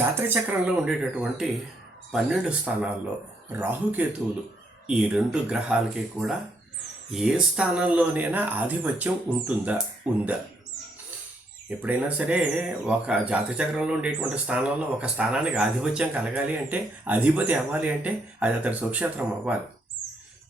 జాతర చక్రంలో ఉండేటటువంటి పన్నెండు స్థానాల్లో రాహుకేతువులు ఈ రెండు గ్రహాలకి కూడా ఏ స్థానంలోనైనా ఆధిపత్యం ఉంటుందా? ఉందా? ఎప్పుడైనా సరే ఒక జాతక చక్రంలో ఉండేటువంటి స్థానంలో ఒక స్థానానికి ఆధిపత్యం కలగాలి అంటే అధిపతి అవ్వాలి అంటే అది అతని సుక్షేత్రం అవ్వాలి.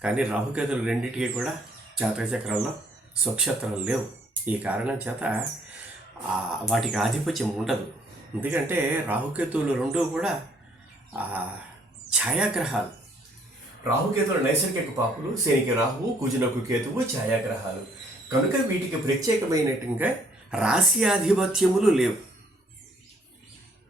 కానీ రాహుకేతులు రెండింటికి కూడా జాతక చక్రంలో సుక్షేత్రాలు లేవు. ఈ కారణం చేత వాటికి ఆధిపత్యం ఉండదు. ఎందుకంటే రాహుకేతువులు రెండూ కూడా ఛాయాగ్రహాలు. రాహుకేతువులు నైసర్గిక పాపులు శనికి రాహువు కుజునకు కేతువు ఛాయాగ్రహాలు. కనుక వీటికి ప్రత్యేకమైనట్టుగా రాశి ఆధిపత్యములు లేవు.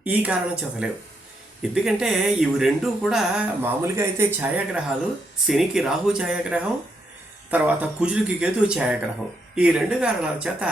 ఈ కారణం చేత లేవు. ఎందుకంటే ఇవి రెండు కూడా మామూలుగా అయితే ఛాయాగ్రహాలు శనికి రాహు ఛాయాగ్రహం తర్వాత కుజుడికి కేతు ఛాయాగ్రహం. ఈ రెండు కారణాల చేత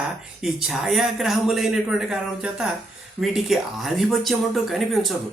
ఈ ఛాయాగ్రహములైనటువంటి కారణం చేత వీటికి ఆధిపత్యం అంటూ కనిపించదు.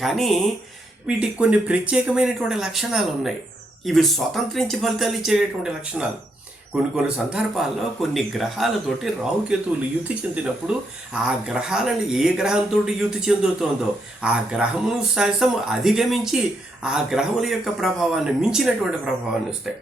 కానీ వీటికి కొన్ని ప్రత్యేకమైనటువంటి లక్షణాలు ఉన్నాయి. ఇవి స్వతంత్రించి ఫలితాలు ఇచ్చేటువంటి లక్షణాలు. కొన్ని కొన్ని సందర్భాల్లో కొన్ని గ్రహాలతోటి రాహుకేతువులు యుతి చెందినప్పుడు ఆ గ్రహాలను ఏ గ్రహంతో యుద్ధి చెందుతోందో ఆ గ్రహమును సైతం అధిగమించి ఆ గ్రహముల యొక్క ప్రభావాన్ని మించినటువంటి ప్రభావాన్ని ఇస్తాయి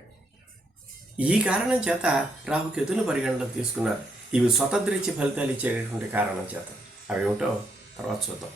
ఈ కారణం చేత రాహుకేతులు పరిగణలోకి తీసుకున్నారు. ఇవి స్వతంత్రించి ఫలితాలు ఇచ్చేటటువంటి కారణం చేత. అవి ఏమిటో తర్వాత చూద్దాం.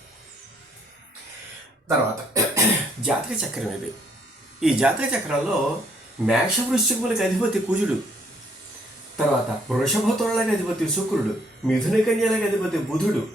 తర్వాత జాతక చక్రం ఇది. ఈ జాతక చక్రంలో మేష వృశ్చికములకు అధిపతి కుజుడు. తర్వాత వృషభతులకు అధిపతి శుక్రుడు. మిథున కన్యలకు అధిపతి బుధుడు.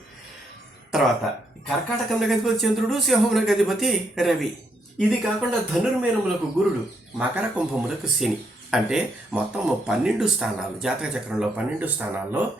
తర్వాత కర్కాటకంలకు అధిపతి చంద్రుడు సింహములకు అధిపతి రవి. ఇది కాకుండా ధనుర్మీనములకు గురుడు మకర కుంభములకు శని. అంటే మొత్తం పన్నెండు స్థానాలు జాతక చక్రంలో పన్నెండు స్థానాల్లో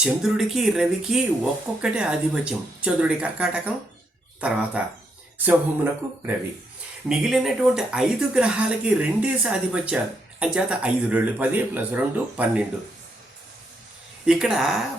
చంద్రుడికి రవికి ఒక్కొక్కటే ఆధిపత్యం. చంద్రుడి కర్కాటకం తర్వాత సింహమునకు రవి. మిగిలినటువంటి ఐదు గ్రహాలకి రెండేసి ఆధిపత్యాలు అంచేత ఐదు రెండు పది ప్లస్ రెండు పన్నెండు. ఇక్కడ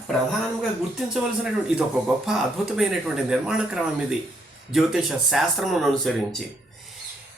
ప్రధానంగా గుర్తించవలసినటువంటి ఇది ఒక గొప్ప అద్భుతమైనటువంటి నిర్మాణ క్రమం ఇది. జ్యోతిష శాస్త్రమును అనుసరించి.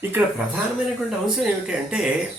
ఇక్కడ ప్రధానమైనటువంటి అంశం ఏమిటి అంటే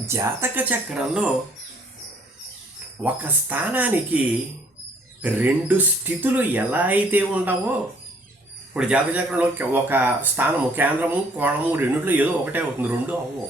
జాతక చక్రంలో ఒక స్థానానికి రెండు స్థితులు ఎలా అయితే ఉండవో ఇప్పుడు జాతక చక్రంలో ఒక స్థానము కేంద్రము కోణము రెండిట్లో ఏదో ఒకటే అవుతుంది రెండు అవ్వవు.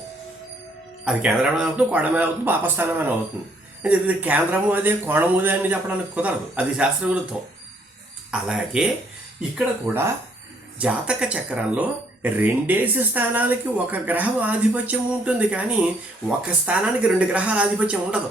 అది కేంద్రమే అవుతుంది కోణమే అవుతుంది పాపస్థానమే అవుతుంది. అంటే ఇది కేంద్రము అదే కోణము అదే అని చెప్పడానికి కుదరదు. అది శాస్త్ర విరుద్ధం. అలాగే ఇక్కడ కూడా జాతక చక్రంలో రెండేసి స్థానాలకి ఒక గ్రహం ఆధిపత్యం ఉంటుంది కానీ ఒక స్థానానికి రెండు గ్రహాల ఆధిపత్యం ఉండదు.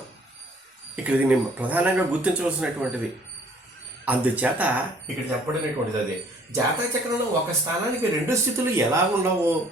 ఇక్కడ దీన్ని ప్రధానంగా గుర్తించవలసినటువంటిది. అందుచేత ఇక్కడ చెప్పబడినటువంటిది అదే. జాతక చక్రంలో ఒక స్థానానికి రెండు స్థితులు ఎలా ఉండవు?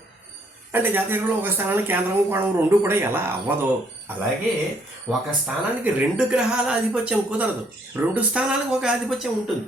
అంటే జాతక చక్రంలో ఒక స్థానానికి కేంద్రం కోణం రెండు కూడా ఎలా అవ్వదో? అలాగే ఒక స్థానానికి రెండు గ్రహాల ఆధిపత్యం కుదరదు. రెండు స్థానాలకు ఒక ఆధిపత్యం ఉంటుంది.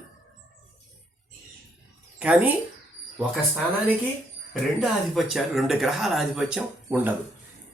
కానీ ఒక స్థానానికి రెండు ఆధిపత్యాలు రెండు గ్రహాల ఆధిపత్యం ఉండదు.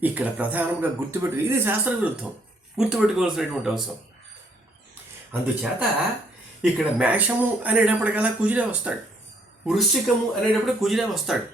ఇక్కడ ప్రధానంగా గుర్తుపెట్టు ఇది శాస్త్ర విరుద్ధం గుర్తుపెట్టుకోవాల్సినటువంటి అవసరం. అందుచేత ఇక్కడ మేషము అనేటప్పటికల్లా కుజిరే వస్తాడు. వృశ్చికము అనేటప్పుడు కుజిరే వస్తాడు.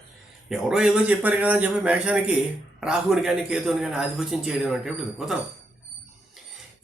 ఎవరో ఏదో చెప్పారు కదా అని చెప్పి మేషానికి రాహువుని కానీ కేతువుని కానీ ఆధిపత్యం చేయడం అంటే కుదరం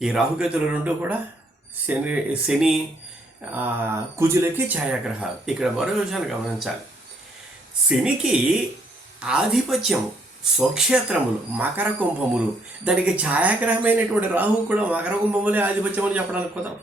ఈ రాహుకేతులు రెండు కూడా శని శని కుజులకి ఛాయాగ్రహాలు. ఇక్కడ మరో విషయాన్ని గమనించాలి. శనికి ఆధిపత్యం స్వక్షేత్రములు మకర కుంభములు దానికి ఛాయాగ్రహమైనటువంటి రాహువు కూడా మకర కుంభములే ఆధిపత్యం అని చెప్పడానికి కుదరదు.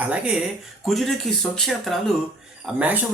అలాగే కుజుడికి స్వక్షేత్రాలు ఆ మేష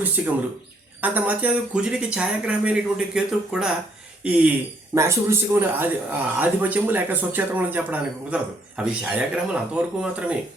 అంత మధ్య కుజుడికి ఛాయాగ్రహమైనటువంటి కేతువుకు కూడా ఈ మేష వృశ్చికములు ఆది ఆ ఆధిపత్యము లేక స్వక్షేత్రములు అని చెప్పడానికి కుదరదు. అవి ఛాయాగ్రహములు అంతవరకు మాత్రమే.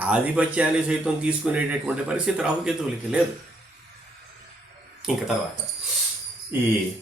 ఆధిపత్యాన్ని సైతం తీసుకునేటటువంటి పరిస్థితి రాహుకేతువులకి లేదు. ఇంకా తర్వాత ఈ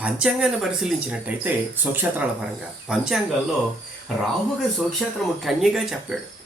పంచాంగాన్ని పరిశీలించినట్టయితే స్వక్షేత్రాల పరంగా. పంచాంగాల్లో రాహుకి స్వక్షేత్రము కన్యగా చెప్పాడు.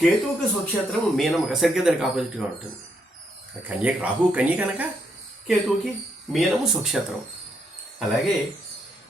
కేతువుకి స్వక్షేత్రం మీనము సరిగ్గా దానికి ఆపోజిట్గా ఉంటుంది. కన్య రాహు కన్య కనుక కేతువుకి మీనము స్వక్షేత్రం అలాగే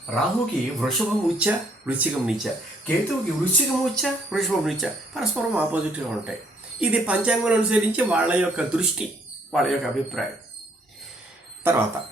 రాహుకి వృషభం ఉచ్చ వృశ్చికం నిచ్చ కేతువుకి వృశ్చికం ఉచ్చ వృషభం నిచ్చ పరస్పరం ఆపోజిట్గా ఉంటాయి. ఇది పంచాంగం అనుసరించి వాళ్ళ యొక్క దృష్టి వాళ్ళ యొక్క అభిప్రాయం. తర్వాత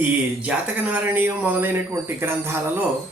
ఈ జాతక నారాయణీయం మొదలైనటువంటి గ్రంథాలలో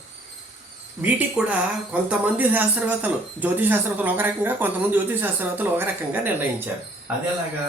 వీటికి కూడా కొంతమంది శాస్త్రవేత్తలు జ్యోతిష్ శాస్త్రవేత్తలు ఒక రకంగా కొంతమంది జ్యోతిష్ శాస్త్రవేత్తలు ఒక రకంగా నిర్ణయించారు. అదేలాగా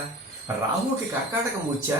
రాహుకి కర్కాటకం ఉచ్చ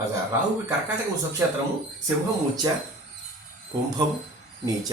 అదే రాహుకి కర్కాటకం సుక్షేత్రము సింహం ఉచ్చ కుంభం నీచ.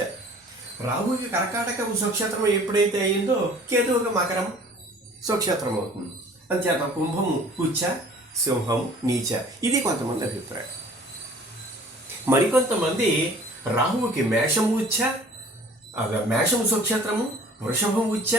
రాహుకి కర్కాటకం సుక్షేత్రం ఎప్పుడైతే అయిందో కేతువుకి మకరం సుక్షేత్రం అవుతుంది అంతేత కుంభము ఉచ్చ సింహం నీచ. ఇది కొంతమంది అభిప్రాయం. మరికొంతమంది రాహువుకి మేషము ఉచ్చ అదే మేషము స్వక్షేత్రము వృషభం ఉచ్చ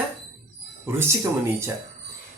వృశ్చికము నీచ.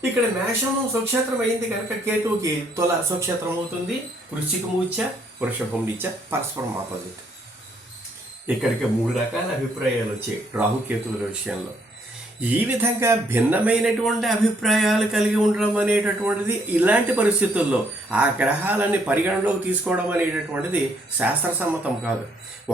ఇక్కడ మేషము స్వక్షేత్రం అయింది కనుక కేతువుకి తొల స్వక్షేత్రం అవుతుంది వృశ్చికము ఉచ్చ వృషభం నీచ పరస్పరం ఆపోజిట్ ఇక్కడికి మూడు రకాల అభిప్రాయాలు వచ్చాయి రాహుకేతువుల విషయంలో. ఈ విధంగా భిన్నమైనటువంటి అభిప్రాయాలు కలిగి ఉండడం అనేటటువంటిది ఇలాంటి పరిస్థితుల్లో ఆ గ్రహాలని పరిగణలోకి తీసుకోవడం అనేటటువంటిది శాస్త్రసమ్మతం కాదు.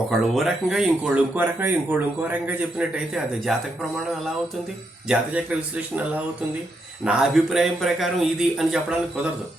ఒకళ్ళు ఓ రకంగా ఇంకోళ్ళు ఇంకో రకంగా ఇంకోళ్ళు ఇంకో రకంగా చెప్పినట్టయితే అది జాతక ప్రమాణం ఎలా అవుతుంది? జాతచక్ర విశ్లేషణ ఎలా అవుతుంది? నా అభిప్రాయం ప్రకారం ఇది అని చెప్పడానికి కుదరదు.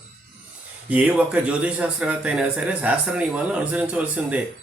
ఏ ఒక్క జ్యోతిష్ శాస్త్రవేత్త అయినా సరే శాస్త్ర నియమాలను అనుసరించవలసిందే.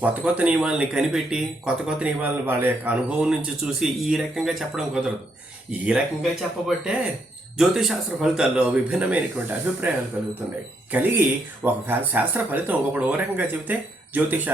కొత్త కొత్త నియమాలని కనిపెట్టి కొత్త కొత్త నియమాలను వాళ్ళ యొక్క అనుభవం నుంచి చూసి ఈ రకంగా చెప్పడం కుదరదు. ఈ రకంగా చెప్పబట్టే జ్యోతిష్ శాస్త్ర ఫలితాల్లో విభిన్నమైనటువంటి అభిప్రాయాలు కలుగుతున్నాయి. కలిగి ఒక శాస్త్ర ఫలితం ఒకడు ఓ రకంగా చెబితే జ్యోతిష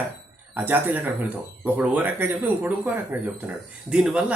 ఆ జాతక చక్ర ఫలితం. ఒకడు ఓ రకంగా చెబితే ఇంకోటి ఇంకో రకంగా చెబుతున్నాడు. దీనివల్ల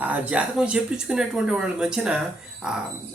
ఆ జాతకం చెప్పించుకునేటువంటి వాళ్ళ మధ్యన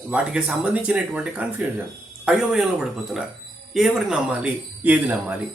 వాటికి సంబంధించినటువంటి కన్ఫ్యూజన్ అయోమయంలో పడిపోతున్నారు. ఎవరు నమ్మాలి? ఏది నమ్మాలి?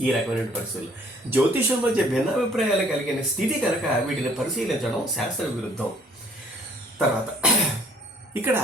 ఈ రకమైన పరిస్థితులు. జ్యోతిషం మధ్య భిన్నాభిప్రాయాలు కలిగిన స్థితి కనుక వీటిని పరిశీలించడం శాస్త్ర విరుద్ధం. తర్వాత ఇక్కడ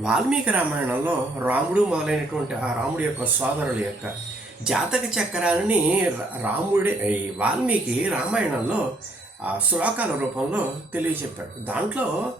వాల్మీకి రామాయణంలో రాముడు మొదలైనటువంటి ఆ రాముడి యొక్క సోదరుల యొక్క జాతక చక్రాలని రా- రాముడే ఈ వాల్మీకి రామాయణంలో ఆ శ్లోకాల రూపంలో తెలియచెప్పాడు దాంట్లో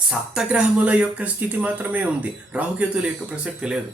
సప్తగ్రహముల యొక్క స్థితి మాత్రమే ఉంది. రాహుకేతుల యొక్క ప్రసక్తి లేదు.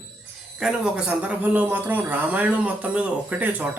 కానీ ఒక సందర్భంలో మాత్రం రామాయణం మొత్తం మీద ఒక్కటే చోట.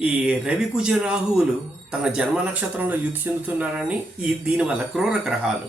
ఈ రవికుజ రాహువులు తన జన్మ నక్షత్రంలో యుద్ధి చెందుతున్నారని ఈ దీనివల్ల క్రూర గ్రహాలు.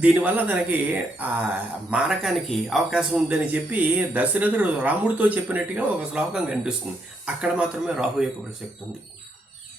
దీనివల్ల తనకి ఆ మారకానికి అవకాశం ఉందని చెప్పి దశరథుడు రాముడితో చెప్పినట్టుగా ఒక శ్లోకం కనిపిస్తుంది. అక్కడ మాత్రమే రాహు యొక్క ప్రసక్తి ఉంది.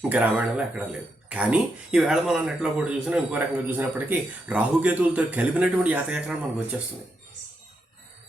ఇంకా రామాయణంలో ఎక్కడా లేదు. కానీ ఈవేళ మనం నెట్లో కూడా చూసినా ఇంకో రకంగా చూసినప్పటికీ రాహుకేతువులతో కలిపినటువంటి యాతయాత్ర మనకు వచ్చేస్తుంది.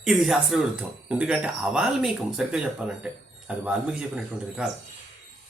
ఇది శాస్త్ర విరుద్ధం ఎందుకంటే అవాల్మీకం సరిగ్గా చెప్పాలంటే అది వాల్మీకి చెప్పినటువంటిది కాదు.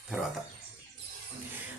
తర్వాత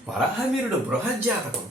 వరాహమీరుడు బృహజ్జాతకం.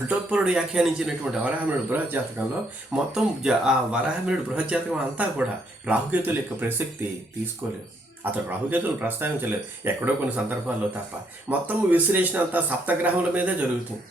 భట్టోత్పరుడు వ్యాఖ్యానించినటువంటి వరాహమీరుడు బృహజ్జాతకంలో మొత్తం ఆ వరాహమీరుడు బృహజ్జాతకం అంతా కూడా రాహుకేతుల యొక్క ప్రసక్తి తీసుకోలేదు. అతడు రాహుకేతులు ప్రస్తావించలేదు. ఎక్కడో కొన్ని సందర్భాల్లో తప్ప. మొత్తం విశ్లేషణ అంతా సప్తగ్రహముల మీదే జరుగుతుంది.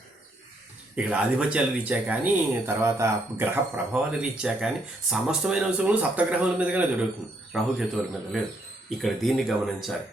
ఇక్కడ ఆధిపత్యాల రీత్యా కానీ తర్వాత గ్రహ ప్రభావాల రీత్యా కానీ సమస్తమైన అంశములు సప్తగ్రహముల మీదగానే జరుగుతుంది. రాహుకేతువుల మీద లేదు. ఇక్కడ దీన్ని గమనించాలి.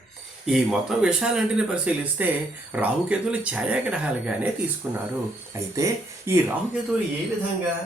ఈ మొత్తం విషయాలంటిని పరిశీలిస్తే రాహుకేతువులు ఛాయాగ్రహాలుగానే తీసుకున్నారు. అయితే ఈ రాహుకేతువులు ఏ విధంగా?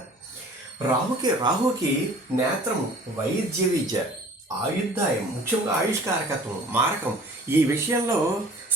రాహుకి రాహుకి నేత్రము వైద్య విద్య ఆయుద్ధాయం ముఖ్యంగా ఆయుష్కారకత్వం మారకం ఈ విషయంలో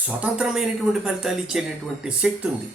స్వతంత్రమైనటువంటి ఫలితాలు ఇచ్చేటటువంటి శక్తి ఉంది.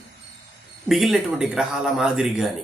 మిగిలినటువంటి గ్రహాల మాదిరిగాని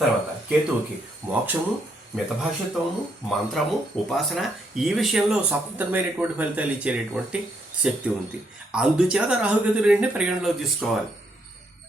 తర్వాత కేతువుకి మోక్షము మితభాషత్వము మంత్రము ఉపాసన ఈ విషయంలో స్వతంత్రమైనటువంటి ఫలితాలు ఇచ్చేటటువంటి శక్తి ఉంది. అందుచేత రాహుగతులు రెండు పరిగణలోకి తీసుకోవాలి.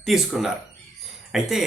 తీసుకున్నారు. అయితే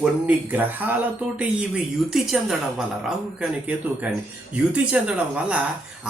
కొన్ని గ్రహాలతోటి ఇవి యుతి చెందడం వల్ల రాహు కానీ కేతువు కానీ యుతి చెందడం వల్ల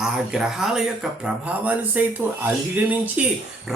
ఆ గ్రహాల యొక్క ప్రభావాన్ని సైతం అధిగమించి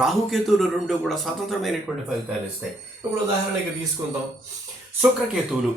రాహుకేతువులు రెండు కూడా స్వతంత్రమైనటువంటి ఫలితాలు ఇస్తాయి. ఇప్పుడు ఉదాహరణకి తీసుకుందాం. శుక్రకేతువులు.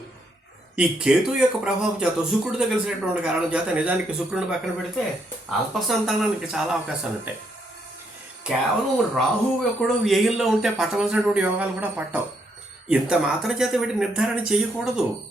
ఈ కేతు యొక్క ప్రభావం చేత శుక్రుడితో కలిసినటువంటి కారణం చేత నిజానికి శుక్రుడిని పక్కన పెడితే అల్ప సంతానానికి చాలా అవకాశాలు ఉంటాయి. కేవలం రాహు ఎక్కడో వ్యయంలో ఉంటే పట్టవలసినటువంటి యోగాలు కూడా పట్టవు. ఇంత మాత్రం చేత వీటి నిర్ధారణ చేయకూడదు.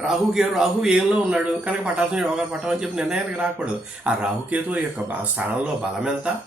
రాహుకేతు రాహు ఏంలో ఉన్నాడు. కనుక పట్టాల్సిన యోగాలు పట్టాలని చెప్పి నిర్ణయానికి రాకూడదు. ఆ రాహుకేతు యొక్క స్థానంలో బలం ఎంత?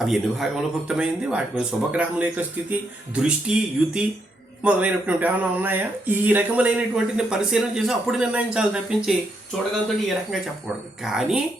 అవి ఎన్ని భాగంలో భుక్తమైంది. వాటి మీద శుభగ్రహముల యొక్క స్థితి దృష్టి యుతి మొదలైనటువంటి ఏమైనా ఉన్నాయా? ఈ రకములైనటువంటిని పరిశీలన చేసి అప్పుడు నిర్ణయించాలి తప్పించి చూడగలతో ఈ రకంగా చెప్పకూడదు. కానీ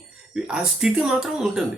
ఆ స్థితి మాత్రం ఉంటుంది.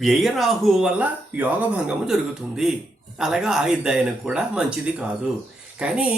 వ్యయరాహు వల్ల యోగభంగము జరుగుతుంది. అలాగా ఆయుద్ధాయనకు కూడా మంచిది కాదు. కానీ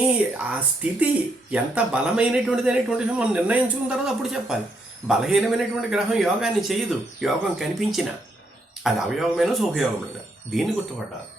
ఆ స్థితి ఎంత బలమైనటువంటిది అనేటువంటిది మనం నిర్ణయించుకున్న తర్వాత అప్పుడు చెప్పాలి. బలహీనమైనటువంటి గ్రహం యోగాన్ని చేయదు. యోగం కనిపించిన అది అవయోగమైన సుఖయోగమైన దీన్ని గుర్తుపట్టాలి.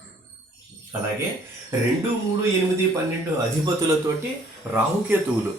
అలాగే రెండు మూడు ఎనిమిది పన్నెండు అధిపతులతోటి రాహుకేతువులు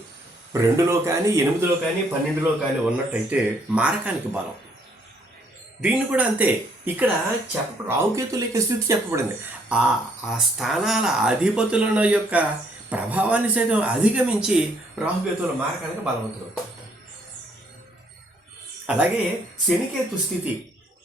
రెండులో కానీ ఎనిమిదిలో కానీ పన్నెండులో కానీ ఉన్నట్టయితే మారకానికి బలం. దీన్ని కూడా అంతే. ఇక్కడ చెప్ప రావుకేతుల యొక్క స్థితి చెప్పబడింది. ఆ ఆ స్థానాల అధిపతుల యొక్క ప్రభావాన్ని సైతం అధిగమించి రాహుకేతుల మార్గానికి బలవంతుడు అలాగే శనికేతు స్థితి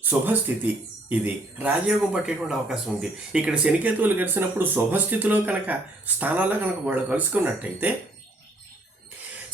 శుభస్థితి ఇది. రాజయోగం పట్టేటువంటి అవకాశం ఉంది. ఇక్కడ శనికేతువులు గడిచినప్పుడు శుభస్థితిలో కనుక స్థానాల్లో కనుక వాళ్ళు కలుసుకున్నట్టయితే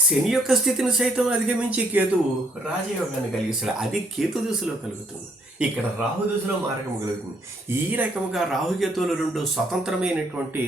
శని యొక్క స్థితిని సైతం అధిగమించి కేతువు రాజయోగాన్ని కలిగిస్తాడు. అది కేతు దిశలో కలుగుతుంది. ఇక్కడ రాహు దశలో మార్గం కలుగుతుంది ఈ రకముగా రాహుకేతువులు రెండు స్వతంత్రమైనటువంటి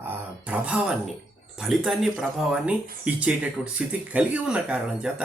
ఆ, ప్రభావాన్ని ఫలితాన్ని ప్రభావాన్ని ఇచ్చేటటువంటి స్థితి కలిగి ఉన్న కారణం చేత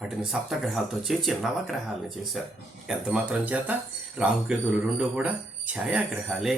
వాటిని సప్తగ్రహాలతో చేర్చి నవగ్రహాలను చేశారు. ఎంత మాత్రం చేత? రాహుకేతువులు రెండు కూడా ఛాయాగ్రహాలే.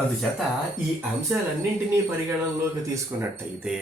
అందుచేత ఈ అంశాలన్నింటినీ పరిగణనలోకి తీసుకున్నట్టయితే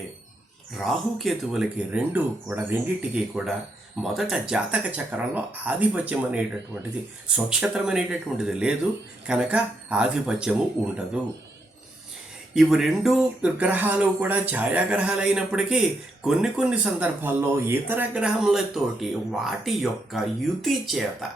రాహుకేతువులకి రెండు కూడా రెండింటికి కూడా మొదట జాతక చక్రంలో ఆధిపత్యం అనేటటువంటిది స్వక్షేత్రం అనేటటువంటిది లేదు కనుక ఆధిపత్యము ఉండదు. ఇవి రెండు గ్రహాలు కూడా ఛాయాగ్రహాలు అయినప్పటికీ కొన్ని కొన్ని సందర్భాల్లో ఇతర గ్రహములతోటి వాటి యొక్క యుతి చేత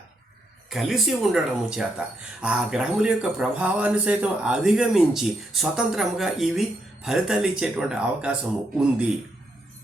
కలిసి ఉండడము చేత ఆ గ్రహముల యొక్క ప్రభావాన్ని సైతం అధిగమించి స్వతంత్రంగా ఇవి ఫలితాలు ఇచ్చేటువంటి అవకాశము ఉంది.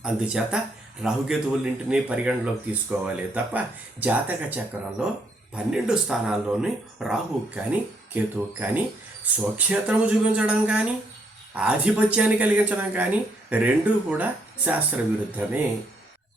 అందుచేత రాహుకేతువులింటిని పరిగణలోకి తీసుకోవాలి తప్ప జాతక చక్రంలో పన్నెండు స్థానాల్లోని రాహు కానీ కేతువు కానీ స్వక్షేత్రము చూపించడం కానీ ఆధిపత్యాన్ని కలిగించడం కానీ రెండూ కూడా శాస్త్ర విరుద్ధమే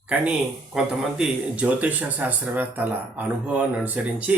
కానీ కొంతమంది జ్యోతిష శాస్త్రవేత్తల అనుభవాన్ని అనుసరించి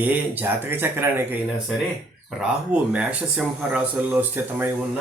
ఏ జాతక చక్రానికైనా సరే రాహువు మేషసింహ రాశుల్లో స్థితమై ఉన్న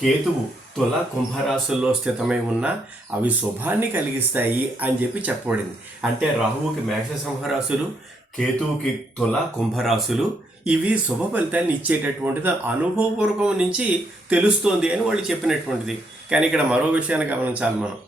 కేతువు తుల కుంభరాశుల్లో స్థితమై ఉన్న అవి శుభాన్ని కలిగిస్తాయి అని చెప్పి చెప్పబడింది. అంటే రాహువుకి మేష రాశులు కేతువుకి తుల కుంభరాశులు ఇవి శుభ ఫలితాన్ని ఇచ్చేటటువంటిది అనుభవపూర్వకం నుంచి తెలుస్తోంది అని వాళ్ళు చెప్పినటువంటిది. కానీ ఇక్కడ మరో విషయాన్ని గమనించాలి మనం.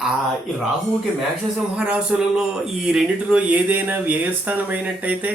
ఆ రాహువుకి మేషసింహ రాశులలో ఈ రెండిటిలో ఏదైనా వ్యయస్థానం అయినట్టయితే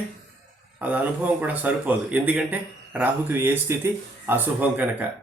అది అనుభవం కూడా సరిపోదు. ఎందుకంటే రాహుకి ఏ స్థితి? అశుభం కనుక.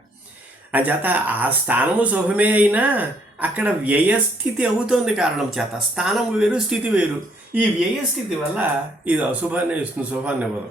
అంచేత ఆ స్థానము శుభమే అయినా అక్కడ వ్యయస్థితి అవుతోంది కారణం చేత. స్థానం వేరు స్థితి వేరు. ఈ వ్యయస్థితి వల్ల ఇది అశుభాన్ని ఇస్తుంది శుభాన్ని ఇవ్వదు.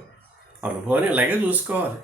అనుభవాన్ని ఇలాగే చూసుకోవాలి.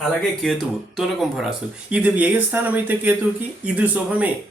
అలాగే కేతువు తుల కుంభరాశులు ఇది వ్యయస్థానం అయితే కేతువుకి ఇది శుభమే.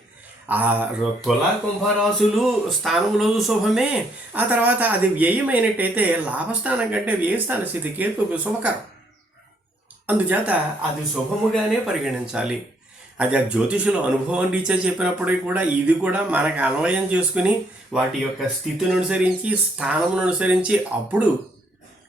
ఆ తుల కుంభరాశులు స్థానంలో శుభమే. ఆ తర్వాత అది వ్యయమైనట్టయితే లాభస్థానం కంటే వ్యయస్థాన స్థితి కేతువుకి శుభకరం. అందుచేత అది శుభముగానే పరిగణించాలి. అది ఆ జ్యోతిషులు అనుభవం రీత్యా చెప్పినప్పటికీ కూడా ఇది కూడా మనకు అన్వయం చేసుకుని వాటి యొక్క స్థితిని అనుసరించి స్థానమును అనుసరించి అప్పుడు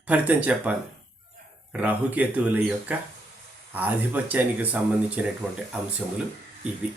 ఫలితం చెప్పాలి. రాహుకేతువుల యొక్క ఆధిపత్యానికి సంబంధించినటువంటి అంశములు ఇవి.